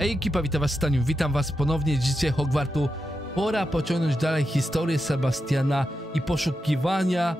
Ej ekipa, witam was Staniu, witam was ponownie dzisiaj Hogwartu. Pora pociągnąć dalej historię Sebastiana i poszukiwania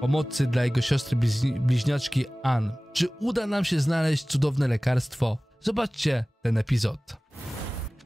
pomocy dla jego siostry bliźni- bliźniaczki Ann. Czy uda nam się znaleźć cudowne lekarstwo? Zobaczcie ten epizod.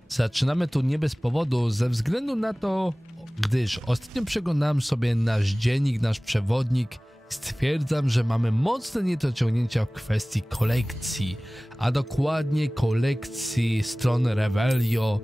Zaczynamy tu nie bez powodu, ze względu na to, gdyż ostatnio przeglądałem sobie nasz dziennik, nasz przewodnik stwierdzam, że mamy mocne niedociągnięcia w kwestii kolekcji, a dokładnie kolekcji strony Revelio.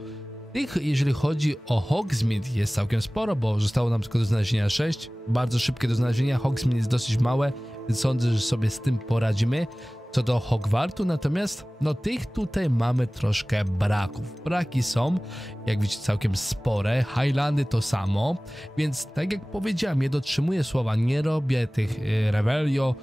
Tych, jeżeli chodzi o Hogsmeade, jest całkiem sporo, bo zostało nam tylko do znalezienia 6. Bardzo szybkie do znalezienia. Hogsmeade jest dosyć małe, więc sądzę, że sobie z tym poradzimy. Co do Hogwartu, natomiast, no tych tutaj mamy troszkę braków. Braki są, jak widzicie, całkiem spore. Highlandy to samo, więc tak jak powiedziałem, nie dotrzymuję słowa, nie robię tych y, Revelio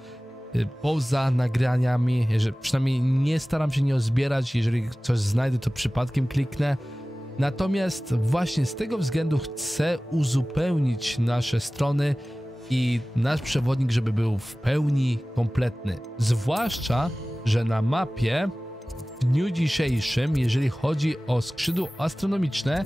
y, poza nagraniami, jeżeli, przynajmniej nie staram się nie zbierać, jeżeli coś znajdę, to przypadkiem kliknę. Natomiast właśnie z tego względu chcę uzupełnić nasze strony i nasz przewodnik, żeby był w pełni kompletny. Zwłaszcza, że na mapie w dniu dzisiejszym, jeżeli chodzi o skrzydło astronomiczne,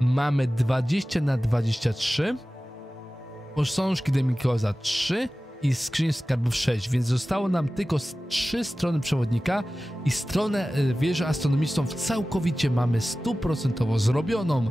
mamy 20 na 23, posążki Demikoza 3 i skrzyń skarbów 6, więc zostało nam tylko z 3 strony przewodnika i stronę y, wieżę astronomiczną całkowicie mamy stuprocentowo zrobioną.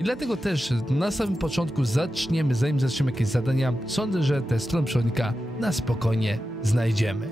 I dlatego też na samym początku zaczniemy, zanim zaczniemy jakieś zadania, sądzę, że tę stronę przewodnika na spokojnie znajdziemy.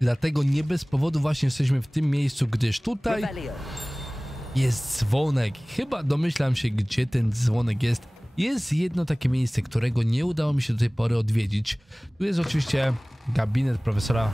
Dlatego nie bez powodu właśnie jesteśmy w tym miejscu, gdyż tutaj jest dzwonek. Chyba domyślam się, gdzie ten dzwonek jest. Jest jedno takie miejsce, którego nie udało mi się do tej pory odwiedzić. Tu jest oczywiście gabinet profesora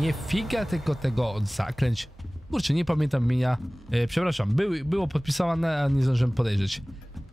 nie figa, tylko tego od zaklęć. Kurczę, nie pamiętam imienia. E, przepraszam, były, było podpisane, a nie zdążyłem podejrzeć.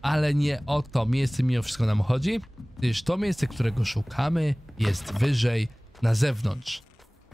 Ale nie o to miejsce mimo wszystko nam chodzi, gdyż to miejsce, którego szukamy, jest wyżej na zewnątrz.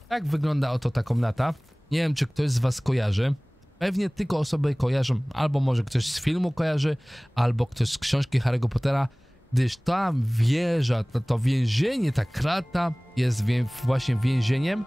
Tak wygląda oto ta komnata. Nie wiem, czy ktoś z was kojarzy. Pewnie tylko osoby kojarzą, albo może ktoś z filmu kojarzy, albo ktoś z książki Harry'ego Pottera, gdyż ta wieża, to, to więzienie, ta krata jest właśnie więzieniem,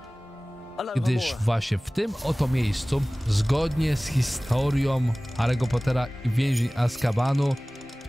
gdyż właśnie w tym oto miejscu, zgodnie z historią Harry'ego Pottera i więzień Azkabanu,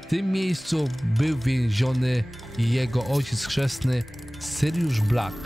w tym miejscu był więziony jego ojciec chrzestny Sirius Black.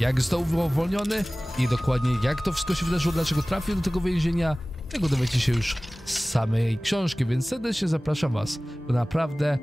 Jak został uwolniony i dokładnie jak to wszystko się wydarzyło, dlaczego trafił do tego więzienia, tego dowiecie się już z samej książki, więc serdecznie zapraszam was, bo naprawdę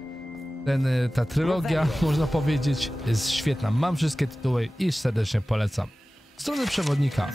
ten, e, ta trylogia, można powiedzieć, jest świetna. Mam wszystkie tytuły i serdecznie polecam. Strony przewodnika.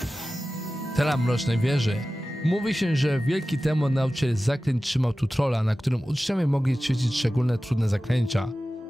Tela Mrocznej Wieży. Mówi się, że wielki temu nauczyciel zaklęć trzymał tu trola, na którym uczniowie mogli ćwiczyć szczególne trudne zaklęcia.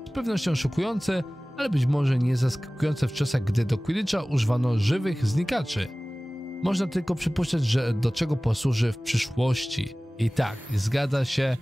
Z pewnością szokujące, ale być może nie zaskakujące w czasach, gdy do Quidditcha używano żywych znikaczy. Można tylko przypuszczać, że do czego posłuży w przyszłości. I tak, zgadza się,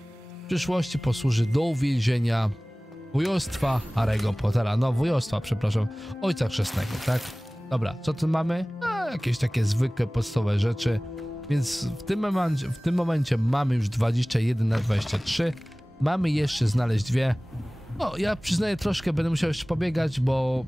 w przyszłości posłuży do uwięzienia wujostwa Harry'ego Pottera. No, wujostwa, przepraszam, ojca chrzestnego, tak? Dobra, co tu mamy? A, jakieś takie zwykłe, podstawowe rzeczy. Więc w tym, momencie, w tym momencie mamy już 21 na 23. Mamy jeszcze znaleźć dwie. No, ja przyznaję troszkę, będę musiał jeszcze pobiegać, bo...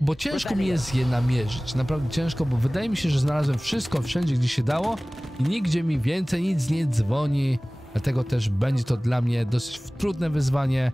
Bo ciężko mi jest je namierzyć. Naprawdę ciężko, bo wydaje mi się, że znalazłem wszystko wszędzie, gdzie się dało i nigdzie mi więcej nic nie dzwoni. Dlatego też będzie to dla mnie dosyć trudne wyzwanie.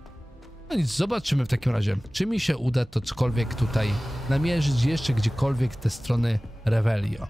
No nic, zobaczymy w takim razie, czy mi się uda to cokolwiek tutaj namierzyć jeszcze gdziekolwiek te strony Revelio.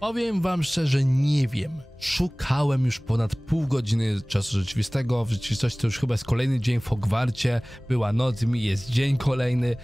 Powiem wam szczerze, nie wiem. Szukałem już ponad pół godziny czasu rzeczywistego. W rzeczywistości to już chyba jest kolejny dzień w Hogwarcie. Była noc, mi jest dzień kolejny.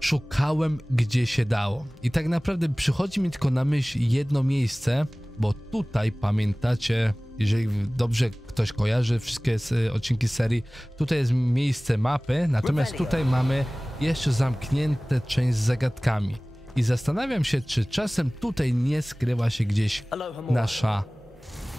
Szukałem gdzie się dało. I tak naprawdę przychodzi mi tylko na myśl jedno miejsce, bo tutaj pamiętacie, jeżeli dobrze ktoś kojarzy wszystkie odcinki serii, tutaj jest miejsce mapy, natomiast tutaj mamy jeszcze zamknięte część z zagadkami. I zastanawiam się, czy czasem tutaj nie skrywa się gdzieś nasza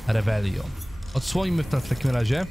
Revelio. Odsłonimy to w takim razie.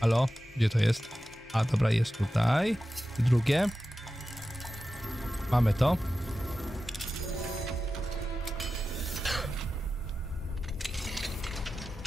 Halo? Gdzie to jest? A, dobra, jest tutaj. I drugie. Mamy to.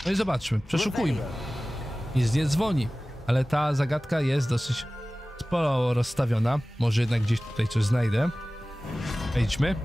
No i zobaczmy, przeszukujmy. Nic nie dzwoni, ale ta zagadka jest dosyć sporo rozstawiona. Może jednak gdzieś tutaj coś znajdę. Wejdźmy.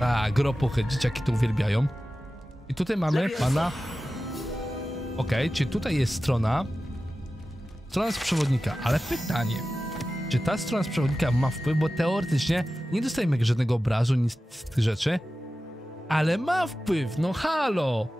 A, gropuchy, dzieciaki to uwielbiają. I tutaj mamy pana... Okej, czy tutaj jest strona... Strona z przewodnika, ale pytanie... Czy ta strona z przewodnika ma wpływ, bo teoretycznie nie dostajemy żadnego obrazu, nic z tych rzeczy, ale ma wpływ, no halo!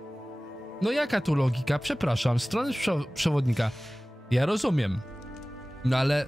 No jaka tu logika? Przepraszam, strony prze przewodnika. Ja rozumiem. No ale...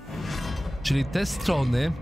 Czyli te strony,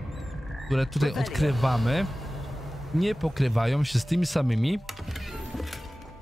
które tutaj odkrywamy, nie pokrywają się z tymi samymi,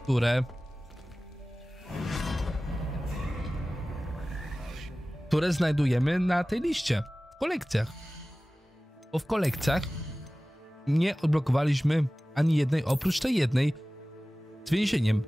które... które znajdujemy na tej liście, w kolekcjach. Bo w kolekcjach nie odblokowaliśmy ani jednej, oprócz tej jednej z więzieniem.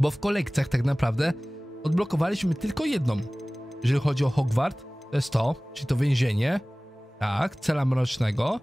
Bo w kolekcjach tak naprawdę odblokowaliśmy tylko jedną. Jeżeli chodzi o Hogwart, to jest to, czyli to więzienie, tak, cela mrocznego,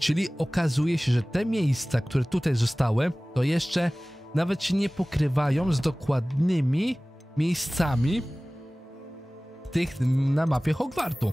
czyli okazuje się, że te miejsca, które tutaj zostały, to jeszcze nawet się nie pokrywają z dokładnymi miejscami tych na mapie Hogwartu.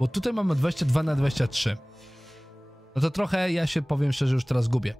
Bo tutaj mamy 22 na 23. No to trochę, ja się powiem szczerze, już teraz gubię.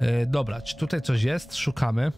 Yy, dobra, czy tutaj coś jest? Szukamy.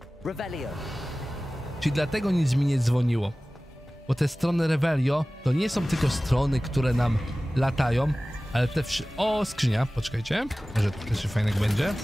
Czyli dlatego nic mi nie dzwoniło. Bo te strony Revelio to nie są tylko strony, które nam latają, ale te wszy... O, skrzynia, poczekajcie. Może tutaj coś fajnego będzie.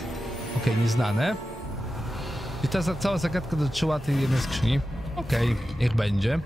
Okej, nieznane. I ta cała zagadka dotyczyła tej jednej skrzyni. Okej, niech będzie.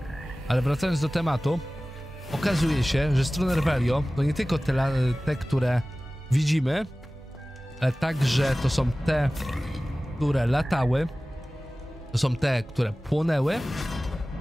Ale wracając do tematu, okazuje się, że strony Revelio to nie tylko te, te które widzimy, ale także to są te, które latały, to są te, które płonęły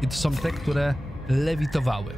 i to są te, które lewitowały.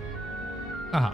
Aha,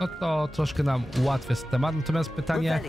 no to troszkę nam ułatwia temat, natomiast pytanie,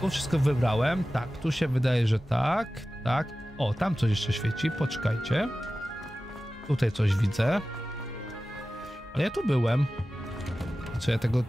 tu wszystko wybrałem, tak, tu się wydaje, że tak, tak, o, tam coś jeszcze świeci, poczekajcie, tutaj coś widzę, ale ja tu byłem, co ja tego,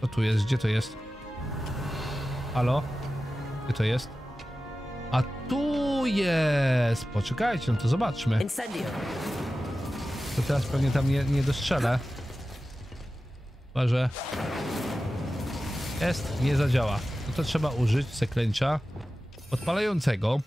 co tu jest, gdzie to jest, halo, gdzie to jest, a tu jest, poczekajcie, no to zobaczmy. To teraz pewnie tam nie, nie dostrzelę. Chyba, że... Jest, nie zadziała. No to trzeba użyć zaklęcia podpalającego.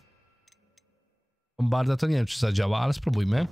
Bombarda to nie wiem, czy zadziała, ale spróbujmy.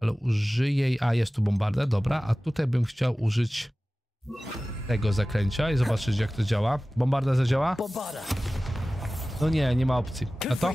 Ale użyję. A, jest tu bombarda, dobra. A tutaj bym chciał użyć tego zaklęcia i zobaczyć, jak to działa. Bombarda zadziała? No nie, nie ma opcji. A to?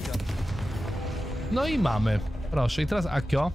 No i mamy. Proszę, i teraz Akio.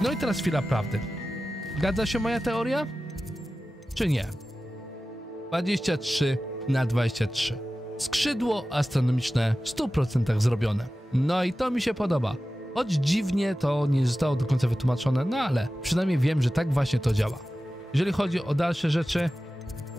No i teraz chwila prawdy. Zgadza się moja teoria? Czy nie? 23 na 23. Skrzydło astronomiczne w 100% zrobione. No i to mi się podoba. Choć dziwnie to nie zostało do końca wytłumaczone, no ale przynajmniej wiem, że tak właśnie to działa. Jeżeli chodzi o dalsze rzeczy,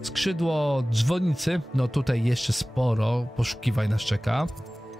skrzydło dzwonnicy, no tutaj jeszcze sporo poszukiwań nas czeka.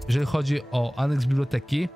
Jeżeli chodzi o aneks biblioteki,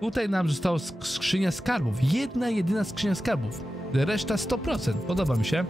Tutaj nam została sk- skrzynia skarbów. Jedna, jedyna skrzynia skarbów. Reszta 100%. Podoba mi się.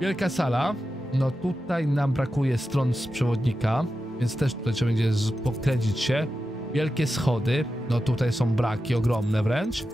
Wielka sala. No tutaj nam brakuje stron z przewodnika, więc też tutaj trzeba będzie pokręcić się. Wielkie schody. No tutaj są braki, ogromne wręcz.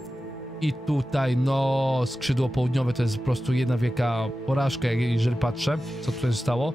I tutaj, no, skrzydło południowe to jest po prostu jedna wielka porażka, jeżeli patrzę, co tutaj zostało.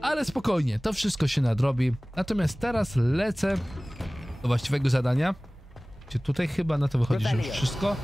Ale spokojnie, to wszystko się nadrobi. Natomiast teraz lecę do właściwego zadania. Gdzie tutaj chyba na to wychodzi, że już wszystko.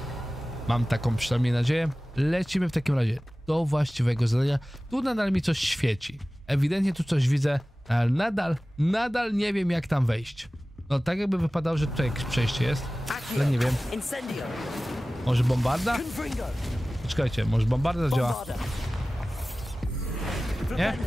Mam taką przynajmniej nadzieję. Lecimy w takim razie do właściwego zadania. Tu nadal mi coś świeci. Ewidentnie tu coś widzę, ale nadal, nadal nie wiem jak tam wejść. No tak jakby wypadało, że tutaj jakieś przejście jest, ale nie wiem. Może bombarda? Poczekajcie, może bombarda zadziała? Nie?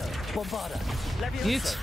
Nic.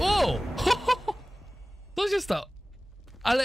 O! Co się stało? Ale...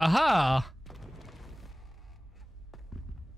Aha!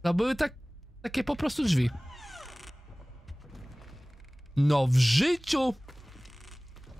To były tak... takie po prostu drzwi. No w życiu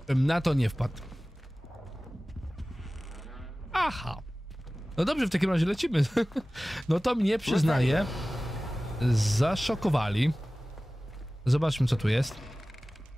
bym na to nie wpadł. Aha. No dobrze, w takim razie lecimy. No to mnie przyznaję. Zaszokowali. Zobaczmy, co tu jest.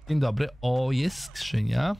Dzień dobry. O, jest skrzynia.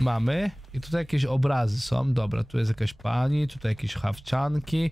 Mamy. I tutaj jakieś obrazy są. Dobra, tu jest jakaś pani, tutaj jakieś hawcianki.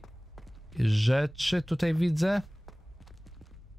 rzeczy tutaj widzę.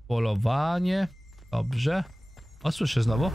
Polowanie. Dobrze. O, słyszę znowu.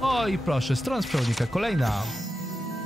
O i proszę, strona z przewodnika. Kolejna.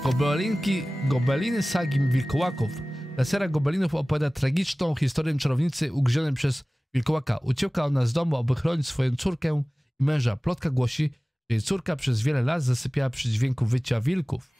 Gobelinki, gobeliny sagi wilkołaków. Ta seria gobelinów opowiada tragiczną historię czarownicy ugryzionej przez wilkołaka. Uciekła ona z domu, aby chronić swoją córkę i męża. Plotka głosi, że jej córka przez wiele lat zasypiała przy dźwięku wycia wilków.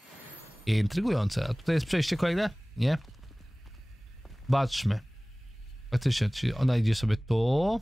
Intrygujące. A tutaj jest przejście kolejne? Nie? Baczmy. Faktycznie, czyli ona idzie sobie tu.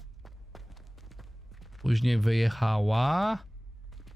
Później wyjechała.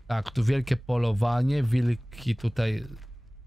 Tak, tu wielkie polowanie. Wilki tutaj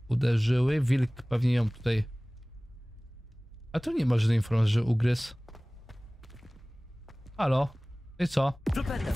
uderzyły. Wilk pewnie ją tutaj... A tu nie ma żadnej informacji, że ugryzł. Halo? I co? Flipendo.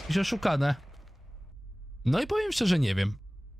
Jakieś oszukane. No i powiem szczerze, nie wiem.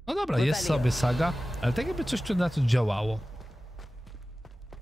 No dobra, jest sobie saga, ale tak jakby coś tu na to działało.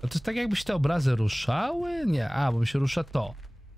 No to jest tak jakby się te obrazy ruszały? Nie, a, bo mi się rusza to.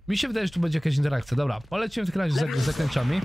Mi się wydaje, że tu będzie jakaś interakcja. Dobra, polecimy w takim razie z zakręciami.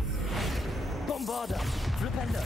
Bombarda. Flipendo.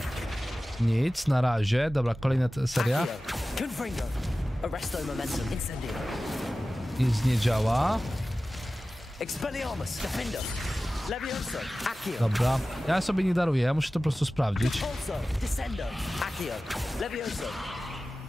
Nic, na razie. Dobra, kolejna seria. Nic nie działa. Dobra, ja sobie nie daruję, ja muszę to po prostu sprawdzić.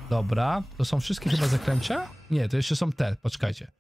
Dobra, to są wszystkie chyba zakręcia? Nie, to jeszcze są te, poczekajcie.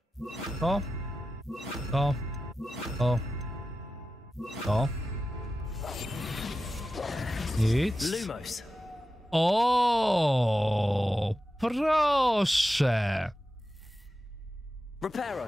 To, to, to, to. Nic. Lumos. O, proszę. Reparo.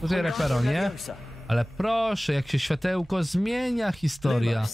Tutaj repero, nie? Ale proszę, jak się światełko zmienia historia.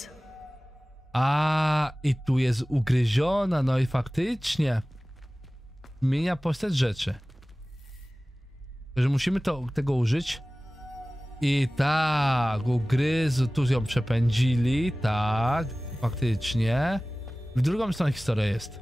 A, i tu jest ugryziona, no i faktycznie zmienia postać rzeczy. Że musimy to, tego użyć. I tak, ugryzł, tu ją przepędzili, tak, faktycznie. W drugą stronę historia jest.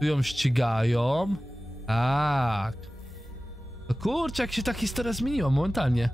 Tu ją ścigają. Tak. No kurczę, jak się ta historia zmieniła momentalnie.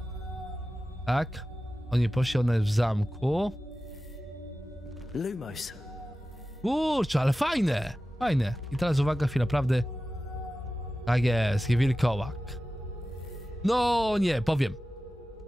Tak. Oni poszli, ona jest w zamku. Lumos. Kurczę, ale fajne! Fajne. I teraz uwaga, chwila prawdy. Tak jest, wilkołak. No nie, powiem.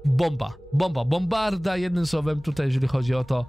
Bomba, bomba, bombarda, jednym słowem tutaj, jeżeli chodzi o to.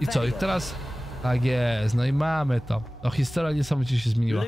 I co, i teraz... Tak jest, no i mamy to. No historia niesamowicie się zmieniła.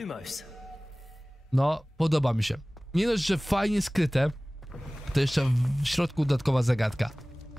No, podoba mi się. Nie dość, że fajnie skryte, to jeszcze w środku dodatkowa zagadka.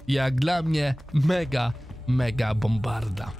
Jak dla mnie mega, mega bombarda.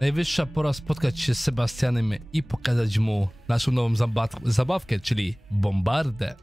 Najwyższa pora spotkać się z Sebastianem i pokazać mu naszą nową zabaw- zabawkę, czyli bombardę.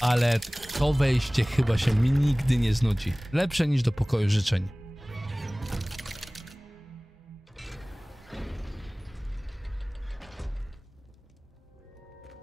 Ale to wejście chyba się mi nigdy nie znudzi. Lepsze niż do pokoju życzeń.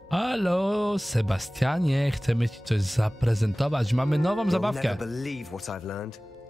Halo, Sebastianie, chcemy ci coś zaprezentować. Mamy nową zabawkę.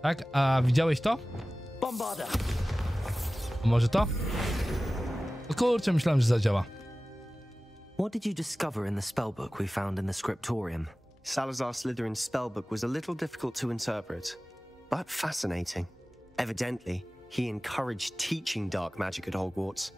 Tak, a widziałeś to? Może to? O kurczę, myślałem, że zadziała. What did you discover in the spellbook we found in the scriptorium? Salazar Slytherin's spellbook was a little difficult to interpret, but fascinating. Evidently, he encouraged teaching dark magic at Hogwarts.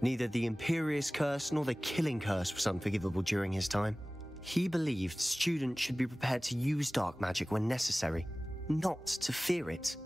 Neither the Imperious Curse nor the Killing Curse was unforgivable during his time. He believed students should be prepared to use dark magic when necessary, not to fear it.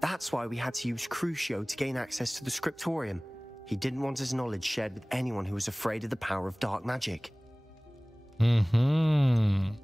That's why we had to use Crucio to gain access to the scriptorium. He didn't want his knowledge shared with anyone who was afraid of the power of dark magic. Mhm.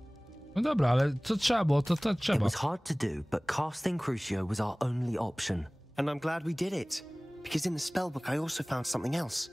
No dobra, ale co trzeba było, to to It was hard to do, but casting Crucio was our only option. And I'm glad we did it, because in the spellbook I also found something else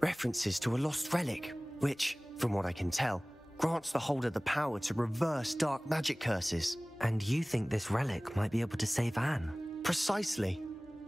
references to a lost relic, which, from what I can tell, grants the holder the power to reverse dark magic curses. And you think this relic might be able to save Anne? Precisely.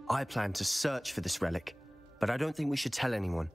I plan to search for this relic, but I don't think we should tell anyone,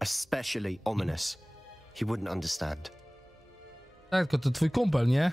especially Ominous. He wouldn't understand. Tak, tylko to twój kumpel, nie?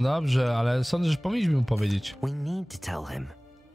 Dobrze, ale sądzę, że powinniśmy mu powiedzieć. We need to tell him.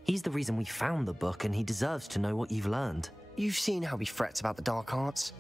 He's the reason we found the book, and he deserves to know what you've learned. You've seen how he frets about the dark arts.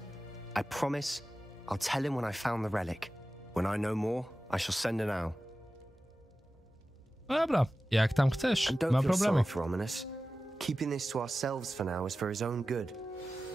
I promise I'll tell him when I found the relic. When I know more, I shall send an owl. No dobra, jak tam chcesz, nie ma problemu. Sorry for Ominous. Keeping this to ourselves for now is for his own good.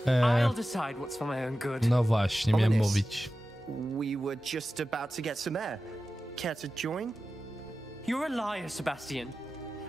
Eh, I'll decide what's for my own good. No właśnie, miałem Ominous. mówić. We were just about to get some air. Care to join? You're a liar, Sebastian.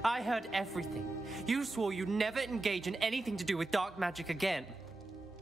I heard everything. You swore you'd never engage in anything to do with dark magic again.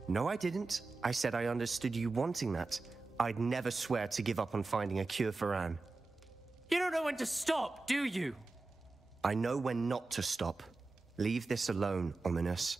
No, I didn't. I said I understood you wanting that. I'd never swear to give up on finding a cure for Anne. You don't know when to stop, do you? I know when not to stop. Leave this alone, Ominous.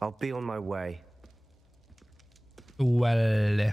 I'll be on my way. Well.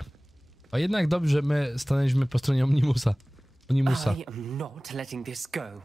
A jednak dobrze, że my stanęliśmy po stronie Omnimusa. Onimusa. I am not letting this go.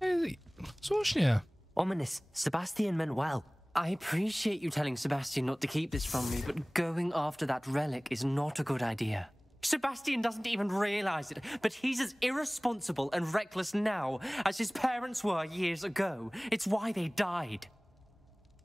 Ej, Słusznie. Ominous, Sebastian meant well. I appreciate you telling Sebastian not to keep this from me, but going after that relic is not a good idea. Sebastian doesn't even realize it, but he's as irresponsible and reckless now as his parents were years ago. It's why they died.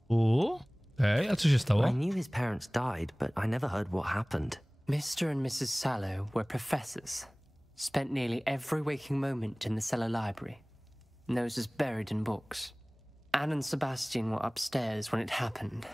U? Ej, a co się stało? I knew his parents died, but I never heard what happened. Mr. and Mrs. Sallow were professors, spent nearly every waking moment in the cellar library, noses buried in books. Anne and Sebastian were upstairs when it happened.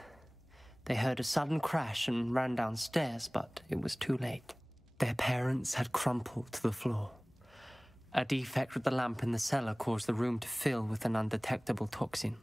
They heard a sudden crash and ran downstairs, but it was too late. Their parents had crumpled to the floor. A defect with the lamp in the cellar caused the room to fill with an undetectable toxin.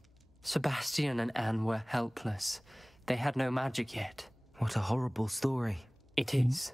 Sebastian and Anne were helpless. They had no magic yet. What a horrible story. It is.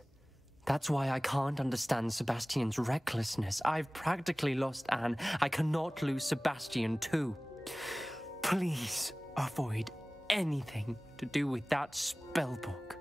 That's why I can't understand Sebastian's recklessness. I've practically lost Anne. I cannot lose Sebastian too. Please avoid anything to do with that spell book.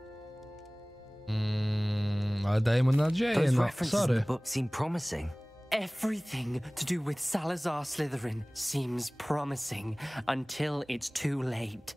Mm, ale dajemy nadzieję, Those no. references in Sorry. the book seem promising. Everything to do with Salazar Slytherin seems promising until it's too late.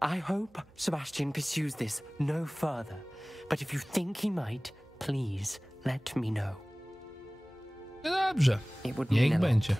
I hope Sebastian pursues this no further, but if you think he might, please let me know. Dobrze. It would Niech będzie.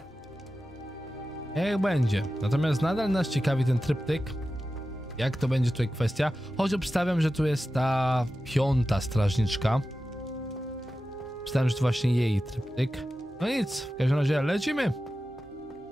Niech będzie. Natomiast nadal nas ciekawi ten tryptyk. Jak to będzie tutaj kwestia? Choć obstawiam, że tu jest ta piąta strażniczka. Obstawiam, że to właśnie jej tryptyk. No nic, w każdym razie lecimy.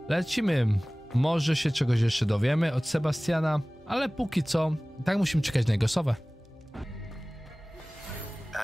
Lecimy. Może się czegoś jeszcze dowiemy od Sebastiana, ale póki co, tak musimy czekać na jego sowę.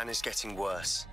Anne is getting worse.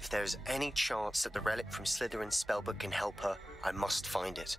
If there is any chance that the relic from Slytherin's spellbook can help her, I must find it.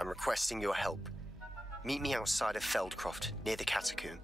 I'm requesting your help. Meet me outside of Feldcroft, near the catacomb.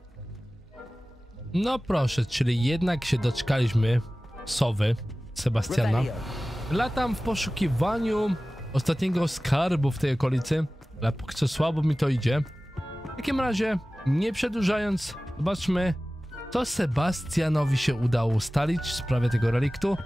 No proszę, czyli jednak się doczekaliśmy sowy Sebastiana. Latam w poszukiwaniu ostatniego skarbu w tej okolicy, ale póki co słabo mi to idzie. W takim razie, nie przedłużając, zobaczmy, co Sebastianowi się udało ustalić w sprawie tego reliktu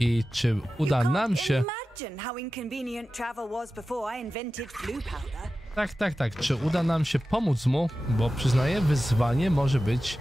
i czy uda nam się... Imagine how inconvenient travel was before I invented blue powder. Tak, tak, tak, czy uda nam się pomóc mu, bo przyznaję, wyzwanie może być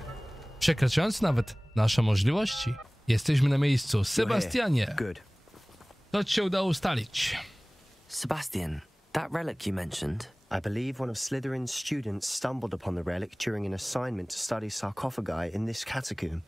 przekraczające nawet nasze możliwości. Jesteśmy na miejscu. Sebastianie, co ci się udało ustalić? Sebastian, that relic you mentioned, I believe one of Slytherin's students stumbled upon the relic during an assignment to study sarcophagi in this catacomb.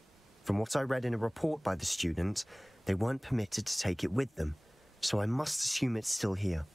From what I read in a report by the student, they weren't permitted to take it with them, so I must assume it's still here.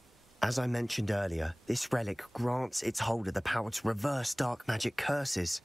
As I mentioned earlier, this relic grants its holder the power to reverse dark magic curses.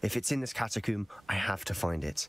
If it's in this catacomb, I have to find it.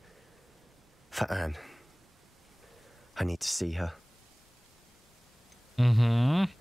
For Anne. I need to see her. Mm-hmm.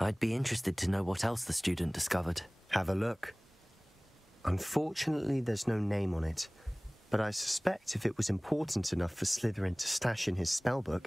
I'd be interested to know what else the student discovered. Have a look. Unfortunately, there's no name on it, but I suspect if it was important enough for Slytherin to stash in his spellbook,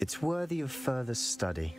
it's worthy of further study.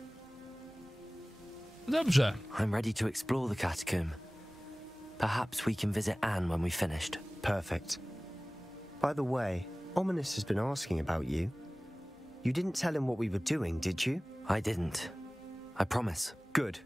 Dobrze, I'm ready to explore the catacomb. Perhaps we can visit Anne when we've finished. Perfect. By the way, Ominous has been asking about you. You didn't tell him what we were doing, did you? I didn't. I promise. Good.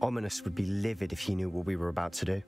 Ominous would be livid if he knew what we were about to do.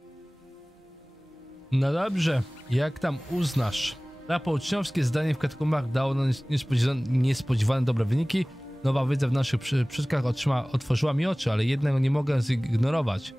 no dobrze, jak tam uznasz? Raport uczniowskie zdanie w katakombach dało nam niespodziewane, niespodziewane dobre wyniki. Nowa wiedza w naszych przy- przypadkach otrzyma, otworzyła mi oczy, ale jednego nie mogę zignorować.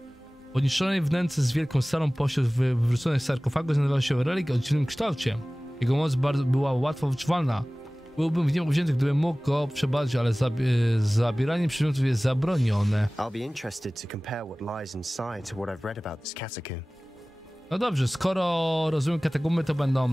W poniszczonej wnęce z wielką salą pośród wy- wywróconych sarkofagów znajdował się relik o dziwnym kształcie. Jego moc bardzo była łatwo wyczuwalna. byłbym w niego wzięty, gdybym mógł go przebadać, ale zabi zabieranie przedmiotów jest zabronione. No dobrze, skoro rozumiem katakumby, to będą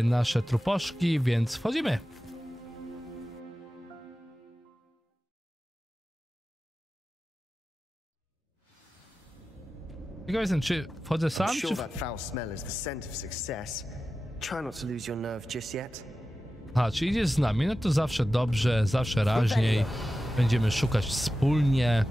y, nasze truposzki, więc wchodzimy. Ciekaw jestem, czy wchodzę sam, czy... A, czy idziesz z nami? No to zawsze dobrze, zawsze raźniej. Będziemy szukać wspólnie.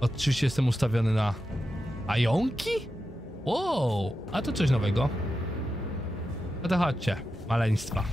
Oczywiście jestem ustawiony na pająki? Wow, a to coś nowego. No to chodźcie, maleństwa.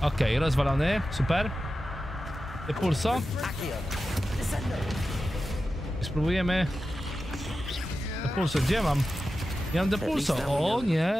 Okej, rozwalony, super. Depulso. I spróbujemy. Depulso, gdzie mam? Nie mam depulso. O nie.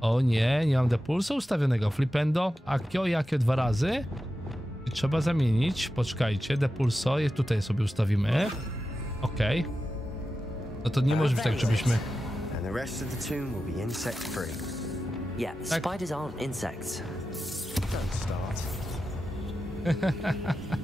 O nie, nie mam depulso ustawionego. Flipendo, Akio i Akio dwa razy. I trzeba zamienić. Poczekajcie, depulso jest tutaj sobie ustawimy. Okej. No to nie może być tak, żebyśmy...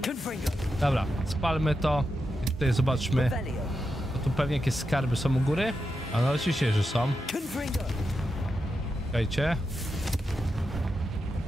Confringo. Dobra, spalmy to. Tutaj zobaczmy. No tu pewnie jakieś skarby są u góry. A no oczywiście, że są. Czekajcie.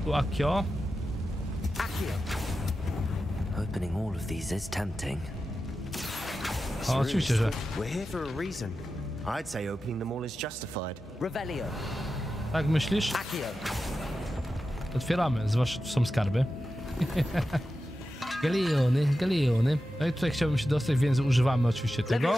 Tu Akio. Opening all of these is tempting. O, oczywiście, że... We're here for a reason. I'd say opening them all is justified. Revelio. Tak myślisz? Otwieramy, zwłaszcza tu są skarby. Galeony, galeony. No i tutaj chciałbym się dostać, więc używamy oczywiście tego.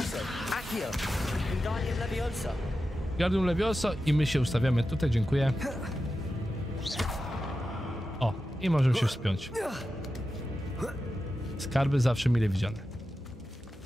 Gardium Levioso i my się ustawiamy tutaj, dziękuję. O, i możemy się wspiąć. Skarby zawsze mile widziane.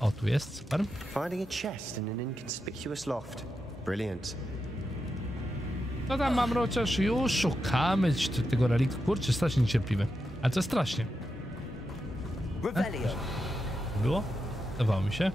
O, tu jest, super. Finding a chest in an inconspicuous loft. Brilliant. No tam mam chociaż już szukamy tego reliktu. Kurczę, strasznie niecierpliwy. Ale to strasznie. Revelio. Było? Dawało mi się.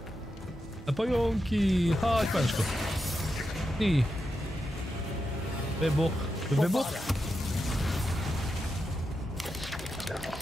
Na pająki! Chodź, pajączku. I... Wybuch. Wybuch?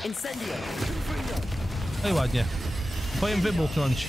Incendio. No i ładnie. Powiem wybuchnąć.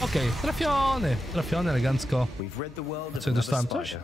Okej, trafiony. Trafiony elegancko. Of Co, dostałem coś?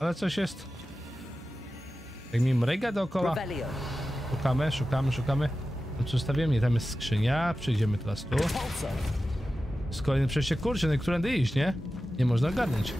Ale coś jest. Jak mi mryga dookoła. Szukamy, szukamy, szukamy. No co stawiamy? Nie, tam jest skrzynia. Przejdziemy teraz tu. Z kolejnym przejście. Kurczę, no którędy iść, nie? Nie można ogarnąć.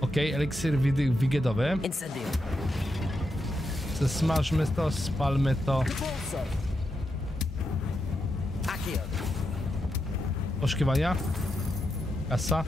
Okej, eliksir wid- wigiedowy. Incendio. Smażmy to, spalmy to. Poszukiwania. Kasa.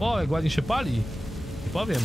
O, jak ładnie się pali. Nie powiem.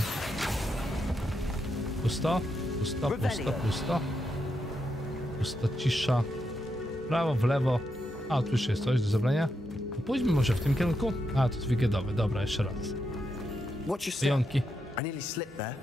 Pusto, pusto, pusto, pusto. Pusto, cisza. W Prawo, w lewo. A, tu jeszcze jest coś do zabrania. Pójdźmy może w tym kierunku. A, to jest wigiedowy. Dobra, jeszcze raz. Watch your step. Pająki. I nearly slipped there.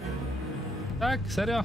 Tak? Serio?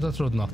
To trudno.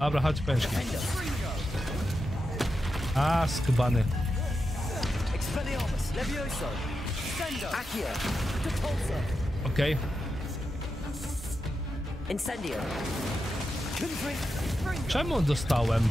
Dobra, chodź pęczki. A, skubany. Expelliarmus. Levioso. Incendio. Czemu dostałem?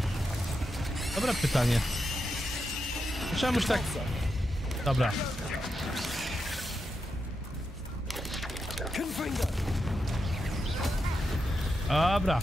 Dobre pytanie. Czemuś tak... Dobra. Dobra.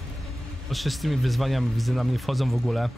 Proszę z tymi wyzwaniami, widzę na mnie wchodzą w ogóle.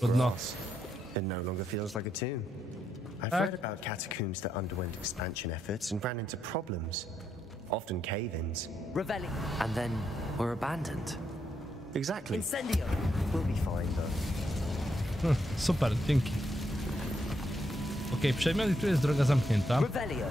Trudno. It no longer feels like a tomb. I've Tak. read about catacombs that underwent expansion efforts and ran into problems. Often cave-ins. Revelio. And then were abandoned. Exactly. Incendio. We'll be fine though. Super, dzięki. Okej, przemian i tu jest droga zamknięta. Revelio.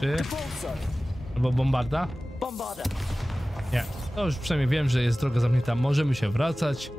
Czy... Albo bombarda? Bombarda. Nie. To już przynajmniej wiem, że jest droga zamknięta. Możemy się wracać.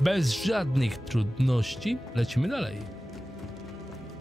Bez żadnych trudności. Lecimy dalej.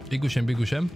Biegusiem, biegusiem.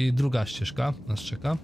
I druga ścieżka nas czeka.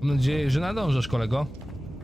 Mam nadzieję, że nadążasz, kolego.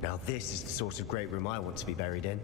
Now this is the sort of great room I want to be buried in.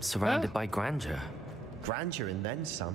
Surrounded by grandeur. Grandeur and then some.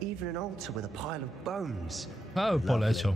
even an altar with a pile of bones. Cały poleciał.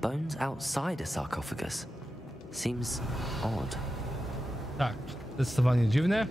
Bones outside a sarcophagus. Seems odd. Tak, zdecydowanie dziwne.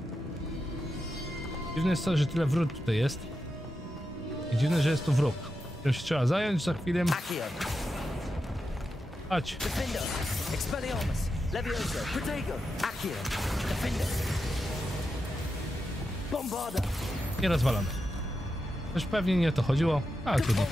Dziwne jest to, że tyle wrót tutaj jest. I dziwne, że jest tu wróg. Tym się trzeba zająć za chwilę. Chodź. I rozwalamy. Też pewnie nie to chodziło, ale trudno.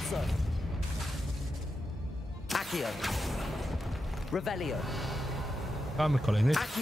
Mamy kolejnych. Accio.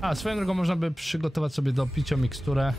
A, swoją drogą można by przygotować sobie do picia miksturę.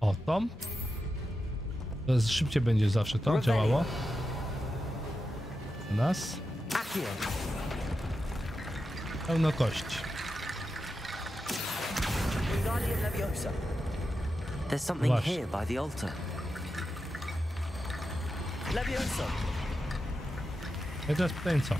O, tą. To jest, szybciej będzie zawsze to działało. U nas. Pełno Leviosa. There's something Właśnie. here by the altar. Levioso. Ja teraz pytanie co?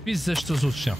Wpis ze sztu z ucznia.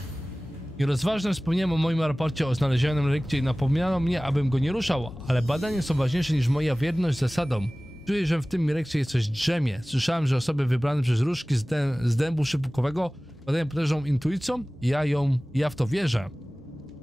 I rozważnie wspomniałem o moim raporcie o znalezionym relikcie i napomniano mnie, abym go nie ruszał, ale badania są ważniejsze niż moja wierność zasadom. Czuję, że w tym rekcie jest coś drzemie. Słyszałem, że osoby wybrane przez różki z, dę z dębu szybkowego badają potężną intuicją i ja ją, ja w to wierzę.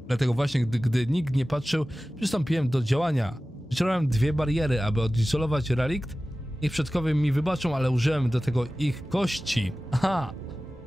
Dlatego właśnie, gdy, gdy nikt nie patrzył, przystąpiłem do działania. Wyciąłem dwie bariery, aby odizolować relikt. Ich przodkowie mi wybaczą, ale użyłem do tego ich kości. Aha!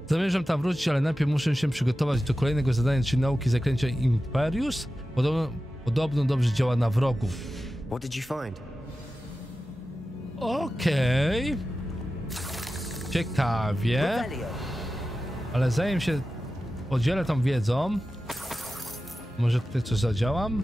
Zamierzam tam wrócić, ale najpierw muszę się przygotować do kolejnego zadania, czyli nauki zaklęcia Imperius. Podobno, podobno dobrze działa na wrogów. What did you find? Okej. Ciekawie. Revelio. Ale zanim się podzielę tą wiedzą, może tutaj coś zadziałam?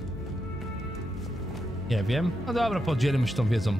Nie wiem. No dobra, podzielimy się tą wiedzą.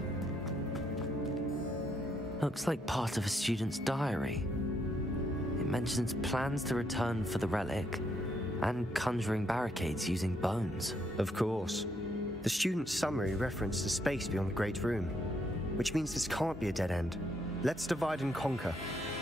Looks like part of a student's diary. Mentions plans to return for the relic and conjuring barricades using bones. Of course. The student's summary referenced a space beyond the Great Room, which means this can't be a dead end. Let's divide and conquer.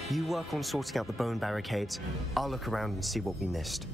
You work on sorting out the bone barricades, I'll look around and see what we missed.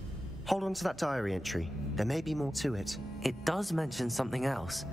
Hold on to that diary entry. There may be more to it. It does mention something else.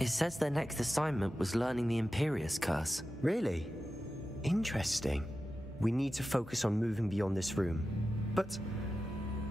It says their next assignment was learning the Imperius curse. Really? Interesting. We need to focus on moving beyond this room. But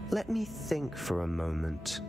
let me think for a moment.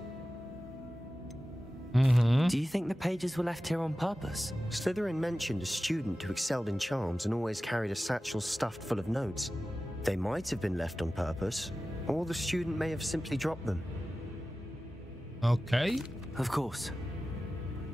Mm-hmm. Do you think the pages were left here on purpose? Slytherin mentioned a student who excelled in charms and always carried a satchel stuffed full of notes. They might have been left on purpose, or the student may have simply dropped them. Okay. Of course.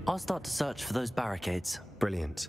I'll start to search for those barricades. Brilliant.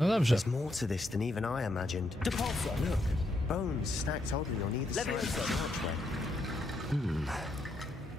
No dobrze. There's more to this than even I imagined. Depulsor. Look, bones stacked oddly on either side of the archway.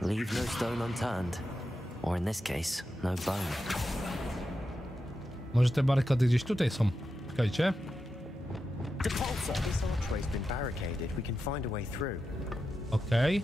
Leave no stone unturned. Or in this case, no bone. Może te barykady gdzieś tutaj są. Czekajcie. Depulsor. This archway's been barricaded. We can find a way through. Okej.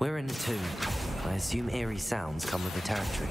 We're in a tomb. I assume eerie sounds come with the territory.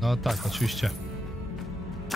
No tak, oczywiście.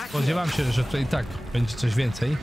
Spodziewam się, że tutaj tak będzie coś więcej.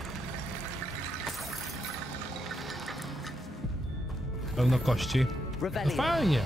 Pełno kości. No fajnie.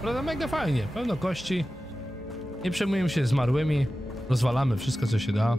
Prawda, mega fajnie. Pełno kości. Nie przejmujemy się zmarłymi. Rozwalamy wszystko, co się da.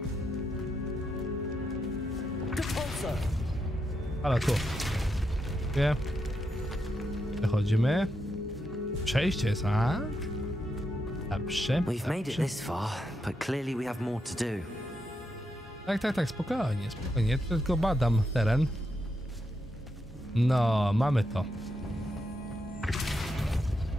Ale tu. Nie. Przechodzimy. Przejście jest, a? Dobrze. We've made it this far, but clearly we have more to do. Tak, tak, tak, spokojnie, spokojnie. Tylko badam teren. No, mamy to.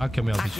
Jakie miał być?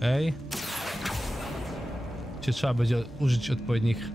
Ej. Czy trzeba będzie użyć odpowiednich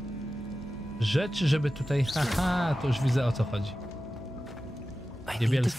rzeczy, żeby tutaj... Haha, to już widzę o co chodzi. I need to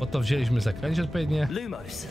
Oto wzięliśmy zaklęcie odpowiednie. Lumos.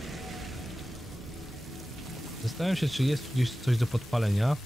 Zastanawiam się, czy jest tu gdzieś coś do podpalenia.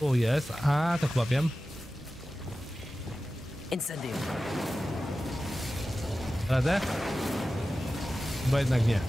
Tu jest. A, to chyba wiem. Incendium. Radę? Chyba jednak nie.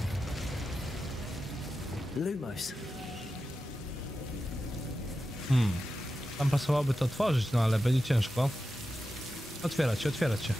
Lumos. Tam pasowałoby to otworzyć, no ale będzie ciężko. Otwierać się, otwierać się.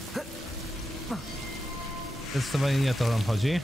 Zdecydowanie nie o to nam chodzi.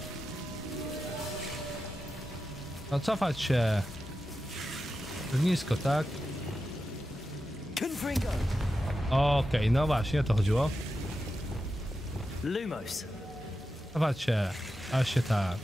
No cofać się. Nisko, tak? Okej, no właśnie, o to chodziło. Lumos. Cofać się. A się tak.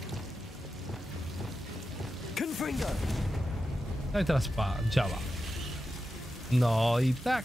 No i teraz pa, działa. No i tak.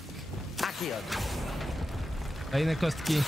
Kolejne kostki.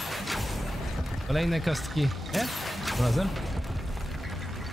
Kolejne kostki. Nie? Razem?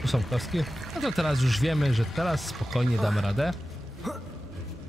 Tu są kostki. No to teraz już wiemy, że teraz spokojnie damy radę.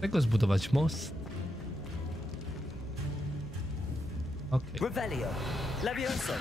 Tego zbudować most. Okej. Revelio. Leviosa.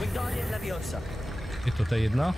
Wingardium Leviosa. I tutaj jedno.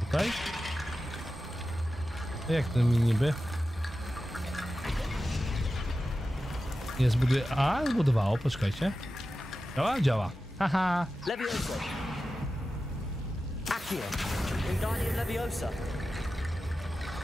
Tutaj. No jak to mi niby? Nie zbuduje. A, zbudowało, poczekajcie. Działa? Działa. Haha. Leviosa. Accio. Wingardium Leviosa.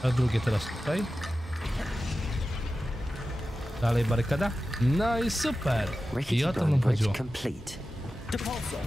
A drugie teraz tutaj. Dalej barykada. No i super. I o to nam chodziło. complete. Depulso.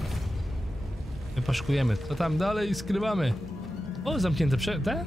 My poszukujemy. Co tam dalej skrywamy? O, zamknięte prze... Te?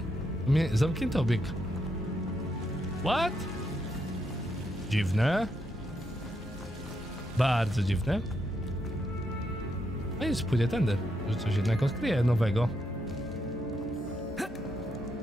Zamknięty obieg. What? Dziwne. Bardzo dziwne. No i spójdę tędy, że coś jednak odkryję nowego.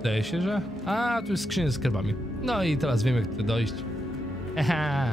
Zdaje się, że... A, tu jest skrzynia z skarbami. No i teraz wiemy, jak tu dojść. Aha.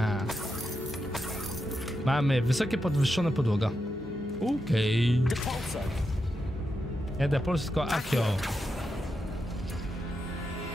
Mamy wysokie podwyższone podłoga. Okej. Jedę polsko Akio.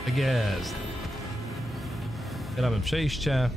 Tak jest. Otwieramy przejście.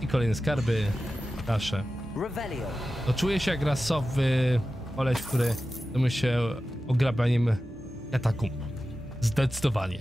I kolejne skarby nasze. To czuję się jak rasowy koleś, który zajmuje się ograbianiem katakumb. Zdecydowanie.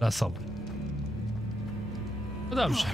Rasowy. No dobrze.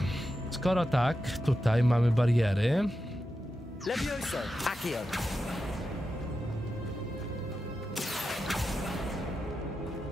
Skoro tak, tutaj mamy bariery.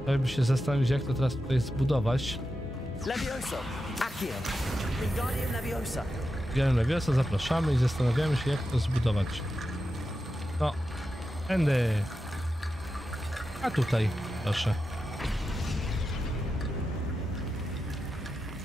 To by się zastanowić, jak to teraz tutaj zbudować. Levioso. Accio. Wingardium Leviosa. Bierzemy Leviosa, zapraszamy i zastanawiamy się, jak to zbudować. No, tędy. A tutaj, proszę.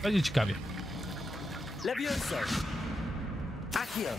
Będzie ciekawie. Accio.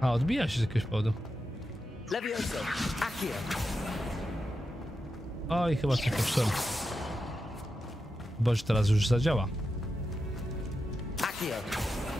A, odbija się z jakiegoś powodu. Levioso. Accio. Oj, chyba coś popsułem. Boże, teraz już zadziała. Accio.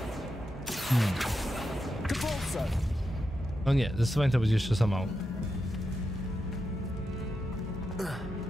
No nie, zdecydowanie to będzie jeszcze za mało.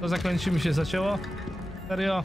To zakręci mi się zacięło? Serio?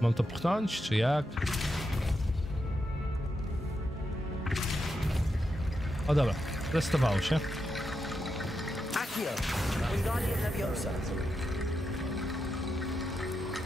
Mam to pchnąć, czy jak? O dobra, testowało się.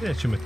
Lecimy.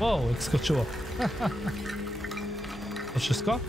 Wow, jak skoczyło. To wszystko?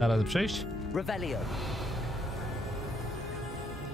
Radę przejść?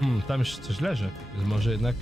Hmm, tam jeszcze coś leży. Więc może jednak...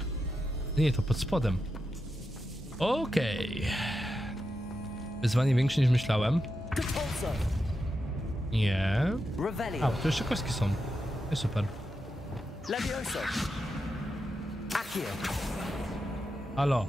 Nie, to pod spodem. Okej. Wyzwanie większe niż myślałem. Nie. A, tu jeszcze kostki są. No super. Halo.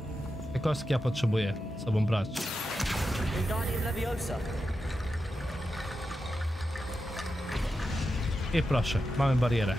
Te kostki ja potrzebuję sobą brać. Wingardium Leviosa. I proszę, mamy barierę.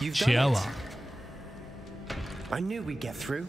It. I knew we'd get through.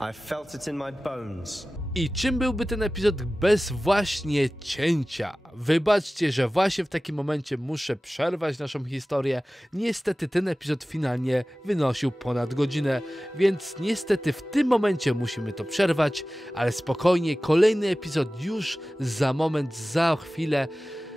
I felt it in my bones. I czym byłby ten epizod bez właśnie cięcia? Wybaczcie, że właśnie w takim momencie muszę przerwać naszą historię. Niestety ten epizod finalnie wynosił ponad godzinę, więc niestety w tym momencie musimy to przerwać, ale spokojnie, kolejny epizod już za moment, za chwilę.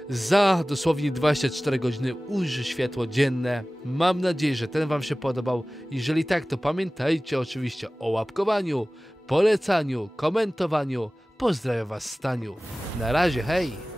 Za dosłownie 24 godziny ujrzy światło dzienne. Mam nadzieję, że ten Wam się podobał. Jeżeli tak, to pamiętajcie oczywiście o łapkowaniu, polecaniu, komentowaniu. Pozdrawiam Was Staniu. Na razie, hej!